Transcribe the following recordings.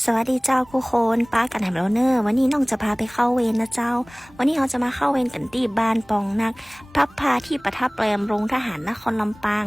สวัสดีเจ้าทุกคนป้ากันแหมแล้วเนอร์วันนี้น้องจะพาไปเข้าเวรนะเจ้า วันนี้เราจะมาเข้าเวรกันที่บ้านปองนักพับพาที่ประทับแรมโรงทหารนครลำปาง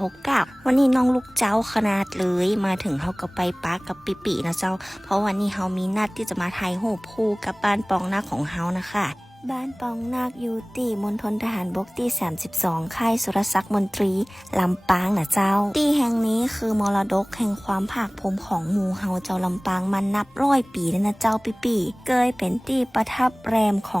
2469วันนี้น้องลูกเจ้าขนาดเลยมาถึงเขาก็ไปป้ากับปิปินะเจ้า เพราะวันนี้เขามีนัดที่จะมาถ่ายรูปคู่กับบ้านปองนักของเขานะคะ บ้านปองนาคยูตีมณฑลทหารบกที่ 32 ค่ายสุรศักดิ์มนตรี ลำปางนะเจ้า ที่แห่งนี้คือมรดกแห่งความภาคภูมิของหมู่เฮาเจ้าลำปางมันนับร้อยปีแล้วนะเจ้าปิปีเกยเป็นที่ประทับแรมขอ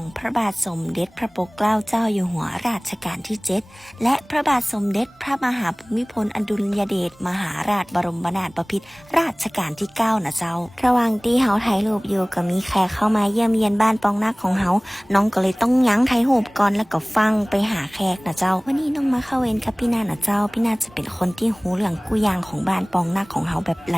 งพระบาทสมเด็จพระปกเกล้าเจ้าอยู่หัวรัชกาลที่ 7 และพระบาทสมเด็จพระมหาภูมิพลอดุลยเดชมหาราชบรมนาถบพิตรราชกาลที่ 9 นะเจ้า ระหว่างที่เฮาถ่ายรูปอยู่ก็มีแขกเข้ามาเยี่ยมเยียนบ้านปองนักของเฮาน้องก็เลยต้องยั้งไทยหูบก่อนแล้วก็ฟังไปหาแขกนะเจ้า วันนี้น้องมาเข้าเวรกับพี่นานะเจ้า พี่นาจะเป็นคนที่หูเรื่องกู้ยางของบ้านปองนักของเฮาแบบล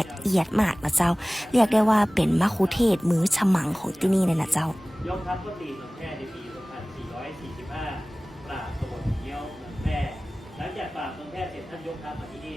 ะเอียดมากนะเจ้า เรียกได้ว่าเป็นมะคุเทศมือฉมังของที่นี่เลยนะเจ้ายกทัพก็ตีเมืองแพร่ในปี 2445 ปราบกบฏเยี่ยวเมืองแพร่หลังจากปราบเมืองแพร่เสร็จท่านยกทัพมาที่นี่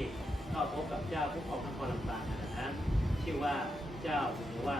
เข้าพบกับเจ้าผู้ครองนครลำปางขณะนั้น ชื่อว่าเจ้าหรือว่า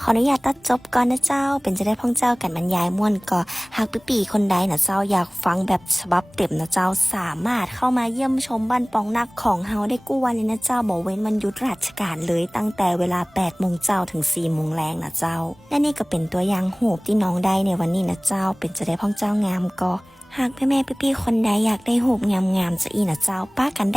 ขออนุญาตตัดจบก่อนนะเจ้า เป็นจะได้พ่องเจ้ากันบรรยายม่วนก็หากปีปีคนใดนะเจ้าอยากฟังแบบฉบับเต็มนะเจ้าสามารถเข้ามาเยี่ยมชมบ้านปองนักของเฮาได้กู้วันเลยนะเจ้าบอกเว้นวันหยุดราชการเลยตั้งแต่เวลา8โมงเจ้าถึง4โมงแรงนะเจ้า และนี่ก็เป็นตัวอย่างโหบที่น้องได้ในวันนี้นะเจ้า เป็นจะได้พ่องเจ้างามก็หากแม่แม่ๆพี่ๆคนใดอยากได้หบงามๆจะอีนะเจ้า ป้ากันไ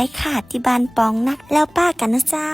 ด้ขาดที่บ้านปองนัก แล้วป้ากันนะเจ้า